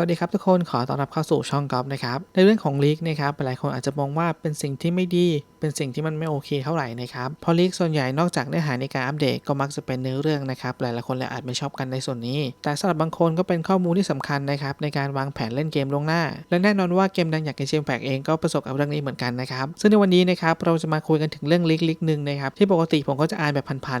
วัสดีครับทุกคนขอต้อนรับเข้าสู่ช่องกอล์ฟนะครับในเรื่องของลีกนะครับหลายคนอาจจะมองว่าเป็นสิ่งที่ไม่ดีเป็นสิ่งที่มันไม่โอเคเท่าไหร่นะครับเพราะลีกส่วนใหญ่นอกจากเนื้อหาในการอัปเดตก็มักจะเป็นเนื้อเรื่องนะครับหลายๆคนเลยอาจไม่ชอบกันในส่วนนี้ แต่สำหรับบางคนก็เป็นข้อมูลที่สำคัญนะครับในการวางแผนเล่นเกมล่วงหน้า และแน่นอนว่าเกมดังอย่างเกมเชมแฟกเองก็ประสบกับเรื่องนี้เหมือนกันนะครับซึ่งในวันนี้นะครับเราจะมาคุยกันถึงเรื่องลีกลีกหนึ่งนะครับที่ปกติผมก็จะอ่านแบบผ่าน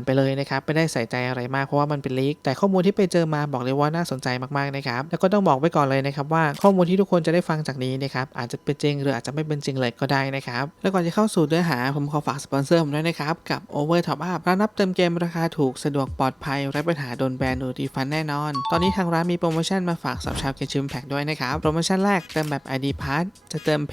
ๆไปเลยนะครับไม่ได้ใส่ใจอะไรมากเพราะว่ามันเป็นลีกแต่ข้อมูลที่ไปเจอมาบอกเลยว่าน่าสนใจมากๆนะครับแล้วก็ต้องบอกไว้ก่อนเลยนะครับว่าข้อมูลที่ทุกคนจะได้ฟังจากนี้นะครับอาจจะเป็นจริงหรืออาจจะไม่เป็นจริงเลยก็ได้นะครับแล้วก่อนจะเข้าสู่เนื้อหา ผมขอฝากสปอนเซอร์ผมด้วยนะครับ กับ Over Top Up ร้านนับเติมเกมราคาถูกสะดวกปลอดภัยไร้ปัญหาโดนแบนหรือดีฟันแน่นอน ตอนนี้ทางร้านมีโปรโมชั่นมาฝากสำหรับชาวเกมชิมแพ็กด้วยนะครับ โปรโมชั่นแรกเติมแบบ ID Pass จะเติมเพ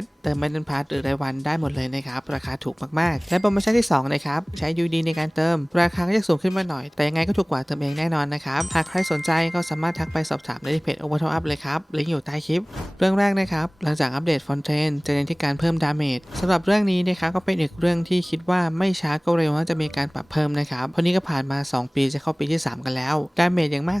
ชรเติม m ม d นพาร์ทหรือรายวันได้หมดเลยนะครับ ราคาถูกมากๆ และโปรโมชั่นที่สองนะครับใช้ UD ในการเติม ราคาก็จะสูงขึ้นมาหน่อย แต่ยังไงก็ถูกกว่าเติมเองแน่นอนนะครับหากใครสนใจก็สามารถทักไปสอบถามได้ที่เพจ Over Top Up เลยครับลิงก์อยู่ใต้คลิป เรื่องแรกนะครับหลังจากอัปเดตฟอนเทนจะเน้นที่การเพิ่มดาเมจสำหรับเรื่องนี้นะครับก็เป็นอีกเรื่องที่คิดว่าไม่ช้าก็เร็วว่าจะมีการปรับเพิ่มนะครับเพราะนี้ก็ผ่านมา 2 ปีจะเข้าปีที่ 3 กันแล้วดาเมจอย่างมาก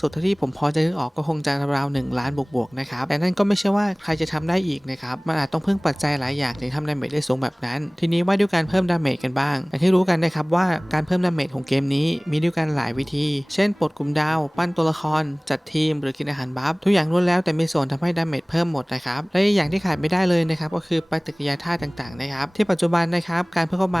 สุดเท่าที่ผมพอจะนึกออกก็คงจะราวๆ1ล้านบวกๆนะครับแต่นั่นก็ไม่ใช่ว่าใครจะทำได้อีกนะครับมันอาจต้องพึ่งปัจจัยหลายอย่างถึงทำดาเมจได้สูงแบบนั้น ทีนี้ว่าด้วยการเพิ่มดาเมจกันบ้างอย่างที่รู้กันนะครับว่าการเพิ่มดาเมจของเกมนี้มีด้วยกันหลายวิธี เช่นปลดกลุ่มดาวปั้นตัวละคร จัดทีมหรือกินอาหารบัฟทุกอย่างล้วนแล้วแต่มีส่วนทำให้ดาเมจเพิ่มหมดนะครับและอย่างที่ขาดไม่ได้เลยนะครับก็คือปฏิกิริยาธาตุต่างๆนะครับที่ปัจจุบันนะครับการเพิ่มเข้าม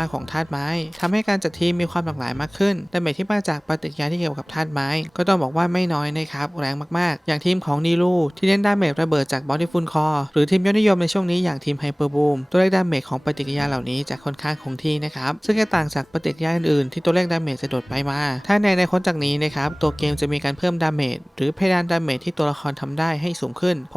าของธาตุไม้ทำให้การจัดทีมมีความหลากหลายมากขึ้นดาเมจที่มาจากปฏิกิริยาที่เกี่ยวกับธาตุไม้ ก็ต้องบอกว่าไม่น้อยนะครับแรงมากๆ อย่างทีมของนีลูที่เล่นดาเมจระเบิดจากบอดี้ฟูลคอหรือทีมยอดนิยมในช่วงนี้อย่างทีมไฮเปอร์บูมตัวเลขดาเมจของปฏิกิริยาเหล่านี้จะค่อนข้างคงที่นะครับซึ่งจะต่างจากปฏิกิริยาอื่นๆที่ตัวเลขดาเมจจะโดดไปมา ถ้าในในคนจากนี้นะครับตัวเกมจะมีการเพิ่มดาเมจหรือเพดานดาเมจที่ตัวละครทำได้ให้สูงขึ้นผ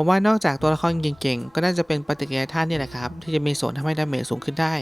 มว่านอกจากตัวละครเก่งๆก็น่าจะเป็นปฏิกิริยาธาตุนี่แหละครับที่จะมีส่วนทำให้ดาเมจสูงขึ้นได้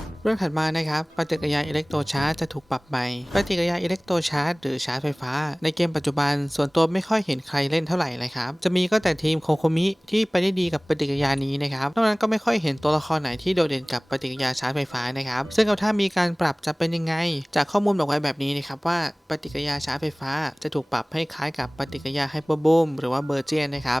เรื่องถัดมานะครับปฏิกิริยาอิเล็กโทรชาร์จจะถูกปรับใหม่ปฏิกิริยาอิเล็กโทรชาร์จหรือชาร์จไฟฟ้า ในเกมปัจจุบันส่วนตัวไม่ค่อยเห็นใครเล่นเท่าไหร่เลยครับจะมีก็แต่ทีมโคโคมิที่ไปได้ดีกับปฏิกิริยานี้นะครับนอกนั้นก็ไม่ค่อยเห็นตัวละครไหนที่โดดเด่นกับปฏิกิริยาชาร์จไฟฟ้านะครับซึ่งเอาถ้ามีการปรับจะเป็นยังไง จากข้อมูลบอกไว้แบบนี้นะครับว่าปฏิกิริยาชาร์จไฟฟ้า จะถูกปรับให้คล้ายกับปฏิกิริยาไฮเปอร์บูมหรือว่าเบอร์เจียนนะครับ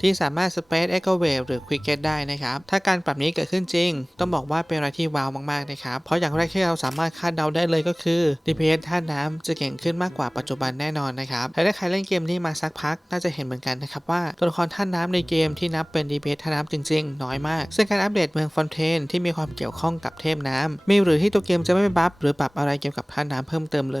ที่สามารถสเปซเอ็กโคเวฟหรือควิกเก็ตได้นะครับถ้าการปรับนี้เกิดขึ้นจริง ต้องบอกว่าเป็นอะไรที่ว้าวมากๆนะครับ เพราะอย่างแรกที่เราสามารถคาดเดาได้เลยก็คือ DPS ท่าน้ำจะเก่งขึ้นมากกว่าปัจจุบันแน่นอนนะครับและถ้าใครเล่นเกมนี้มาสักพักน่าจะเห็นเหมือนกันนะครับว่าตัวละครท่าน้ำในเกมที่นับเป็น DPS ท่าน้ำจริง ๆ น้อยมาก ซึ่งการอัปเดตเมืองฟอนเทนที่มีความเกี่ยวข้องกับเทพน้ำมีหรือที่ตัวเกมจะไม่บัฟหรือปรับอะไรเกี่ยวกับท่าน้ำเพิ่มเติมเล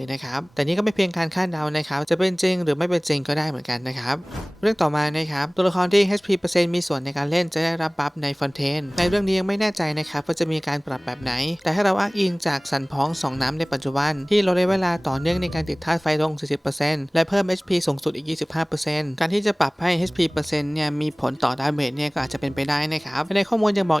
ยนะครับแต่นี่ก็ไม่เพียงการคาดเดานะครับจะเป็นจริงหรือไม่เป็นจริงก็ได้เหมือนกันนะครับเรื่องต่อมานะครับตัวละครที่ HP เปอร์เซ็นต์มีส่วนในการเล่นจะได้รับบัฟในฟอนเทนในเรื่องนี้ยังไม่แน่ใจนะครับว่าจะมีการปรับแบบไหนแต่ถ้าเราอ้างอิงจากสันพ้อง 2 น้ำในปัจจุบัน ที่เราได้เวลาต่อเนื่องในการติดธาตุไฟลง 40%และเพิ่ม HP สูงสุดอีก 25%การที่จะปรับให้ HP เปอร์เซ็นต์เนี่ยมีผลต่อดาเมจเนี่ยก็อาจจะเป็นไปได้นะครับในข้อมูลยังบอก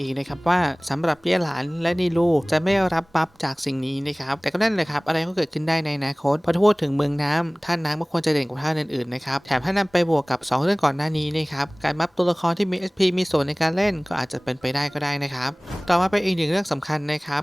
อีกนะครับว่าสำหรับเปี้ยหลานและนีลูจะไม่รับบัฟจากสิ่งนี้นะครับแต่ก็นั่นแหละครับอะไรก็เกิดขึ้นได้ในอนาคตพราะถ้าพูดถึงเมืองน้ำท่าน้ำก็ควรจะเด่นกว่าท่าอื่นๆนะครับแถมถ้านำไปบวกกับ 2 เรื่องก่อนหน้านี้นะครับการบัฟตัวละครที่มี HP มีส่วนในการเล่นก็อาจจะเป็นไปได้ก็ได้นะครับต่อมาเป็นอีกหนึ่งเรื่องสำคัญนะครับ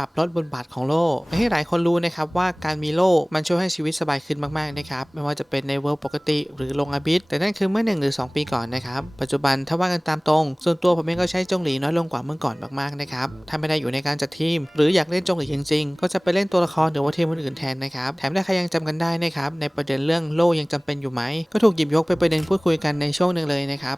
ปรับลดบทบาทของโล่ให้หลายคนรู้นะครับว่าการมีโล่มันช่วยให้ชีวิตสบายขึ้นมากๆนะครับไม่ว่าจะเป็นในเวิร์ปกติ หรือลงอาบิสแต่นั่นคือเมื่อ 1 หรือ 2 ปีก่อนนะครับปัจจุบันถ้าว่ากันตามตรง ส่วนตัวผมเองก็ใช้จงหลีน้อยลงกว่าเมื่อก่อนมากๆนะครับถ้าไม่ได้อยู่ในการจัดทีม หรืออยากเล่นจงหลีจริงๆ ก็จะไปเล่นตัวละครหรือว่าทีมอื่นๆแทนนะครับแถมถ้าใครยังจำกันได้นะครับในประเด็นเรื่องโล่ยังจำเป็นอยู่ไหมก็ถูกหยิบยกไปประเด็นพูดคุยกันในช่วงหนึ่งเลยนะครับ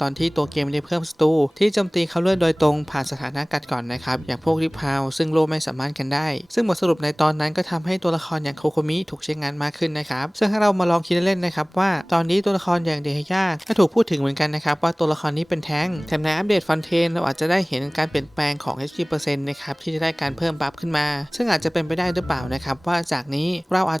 ตอนที่ตัวเกมได้เพิ่มสตูที่โจมตีเขาเลือดโดยตรงผ่านสถานะกัดก่อนนะครับอย่างพวกริพาวซึ่งโล่ไม่สามารถกันได้ ซึ่งบทสรุปในตอนนั้นก็ทำให้ตัวละครอย่างโคโคมิถูกใช้งานมากขึ้นนะครับ ซึ่งถ้าเรามาลองคิดเล่นๆนะครับว่าตอนนี้ตัวละครอย่างเดฮย่าก็ถูกพูดถึงเหมือนกันนะครับว่าตัวละครนี้เป็นแท้งแถมในอัปเดตฟันเทนเราอาจจะได้เห็นการเปลี่ยนแปลงของ HP เปอร์เซ็นต์นะครับที่จะได้การเพิ่มบัฟขึ้นมา ซึ่งอาจจะเป็นไปได้หรือเปล่านะครับว่าจากนี้เราอาจ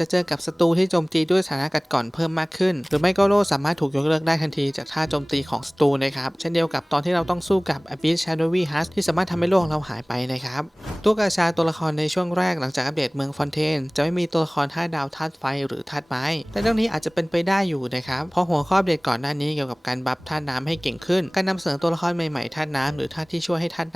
จะเจอกับศัตรูที่โจมตีด้วยสถานะกัดก่อนเพิ่มมากขึ้น หรือไม่ก็โล่สามารถถูกยกเลิกได้ทันทีจากท่าโจมตีของศัตรูนะครับเช่นเดียวกับตอนที่เราต้องสู้กับ Abyss Shadowy Husk ที่สามารถทำให้โล่ของเราหายไปนะครับตัวกาชาตัวละครในช่วงแรกหลังจากอัปเดตเมืองฟอนเทน จะไม่มีตัวละครธาดาวธาตุไฟหรือธาตุไม้ แต่เรื่องนี้อาจจะเป็นไปได้อยู่นะครับ เพราะหัวข้ออัปเดตก่อนหน้านี้เกี่ยวกับการบัฟธาตุน้ำให้เก่งขึ้น การนำเสนอตัวละครใหม่ๆธาตุน้ำหรือธาตุที่ช่วยให้ธาตุ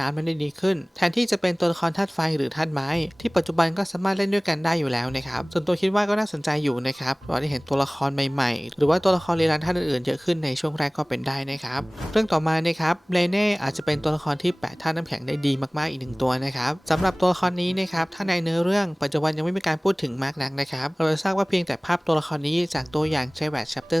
น้ำนั้นได้ดีขึ้น แทนที่จะเป็นตัวละครธาตุไฟหรือธาตุไม้ ที่ปัจจุบันก็สามารถเล่นด้วยกันได้อยู่แล้วนะครับส่วนตัวคิดว่าก็น่าสนใจอยู่นะครับเราได้เห็นตัวละครใหม่ๆ หรือว่าตัวละครเรียนธาตุอื่นๆเยอะขึ้นในช่วงแรกก็เป็นได้นะครับเรื่องต่อมานะครับเลเน่อาจจะเป็นตัวละครที่แปะธาตุน้ำแข็งได้ดีมากๆอีกหนึ่งตัวนะครับสำหรับตัวละครนี้นะครับถ้าในเนื้อเรื่องปัจจุบันยังไม่มีการพูดถึงมากนักนะครับเราจะทราบว่าเพียงแต่ภาพตัวละครนี้จากตัวอย่างใช้แวด chapter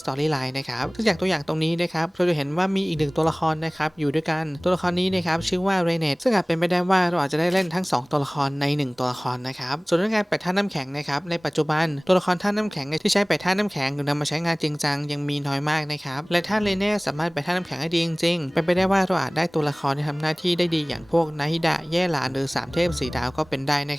storyline นะครับซึ่งจากตัวอย่างตรงนี้นะครับเราจะเห็นว่ามีอีกหนึ่งตัวละครนะครับอยู่ด้วยกันตัวละครนี้นะครับชื่อว่าเรเนตซึ่งอาจเป็นไปได้ว่าเราอาจจะได้เล่นทั้ง 2 ตัวละครใน 1 ตัวละครนะครับส่วนเรื่องการแปะธาน้ำแข็งนะครับในปัจจุบันตัวละครธาน้ำแข็งที่ใช้แปะธาน้ำแข็งหรือนำมาใช้งานจริงจังยังมีน้อยมากนะครับและถ้าเรเน่สามารถแปะธาน้ำแข็งได้ดีจริงๆเป็นไปได้ว่าเราอาจได้ตัวละครที่ทำหน้าที่ได้ดีอย่างพวกนาฮิดะแย่หลานหรือสามเทพสีดาวก็เป็นได้นะ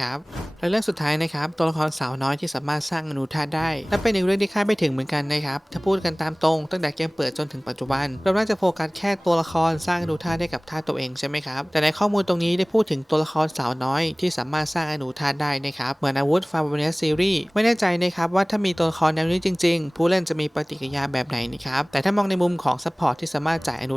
ครับและเรื่องสุดท้ายนะครับตัวละครสาวน้อยที่สามารถสร้างอนุธาตได้และเป็นอีกเรื่องที่คาดไม่ถึงเหมือนกันนะครับถ้าพูดกันตามตรงตั้งแต่เกมเปิดจนถึงปัจจุบัน เราน่าจะโฟกัสแค่ตัวละครสร้างอนุธาตได้กับธาตุตัวเองใช่ไหมครับแต่ในข้อมูลตรงนี้ได้พูดถึงตัวละครสาวน้อยที่สามารถสร้างอนุธาตได้นะครับเหมือนอาวุธฟาร์บเนสซีรีส์ไม่แน่ใจนะครับว่าถ้ามีตัวละครแนวนี้จริง ๆ ผู้เล่นจะมีปฏิกิริยาแบบไหนนะครับแต่ถ้ามองในมุมของซัพพอร์ตที่สามารถจ่ายอนุ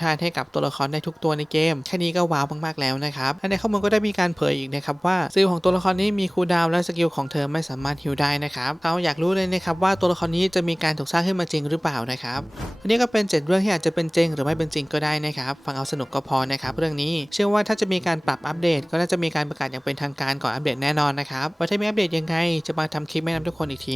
ธาตให้กับตัวละครได้ทุกตัวในเกมแค่นี้ก็ว้าวมากๆแล้วนะครับและในข้อมูลก็ได้มีการเผยอีกนะครับว่าสกิลของตัวละครนี้มีคูลดาวและสกิลของเธอไม่สามารถฮิวได้นะครับเราอยากรู้เลยนะครับว่าตัวละครนี้จะมีการถูกสร้างขึ้นมาจริงหรือเปล่านะครับอันนี้ก็เป็น 7 เรื่องที่อาจจะเป็นจริงหรือไม่เป็นจริงก็ได้นะครับฟังเอาสนุกก็พอนะครับเรื่องนี้เชื่อว่าถ้าจะมีการปรับอัปเดต ก็น่าจะมีการประกาศอย่างเป็นทางการก่อนอัปเดตแน่นอนนะครับว่าถ้ามีอัปเดตยังไงจะมาทำคลิปแนะนำทุกคนอีกที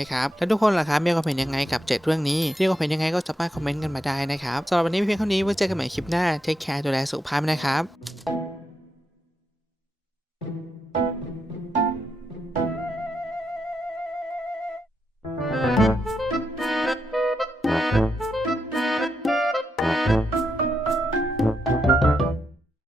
นะครับแล้วทุกคนล่ะครับมีความเห็นยังไงกับ 7 เรื่องนี้มีความเห็นยังไงก็สามารถคอมเมนต์กันมาได้นะครับสำหรับวันนี้เพียงเท่านี้ไว้เจอกันใหม่คลิปหน้าเทคแคร์ดูแลสุขภาพนะครับ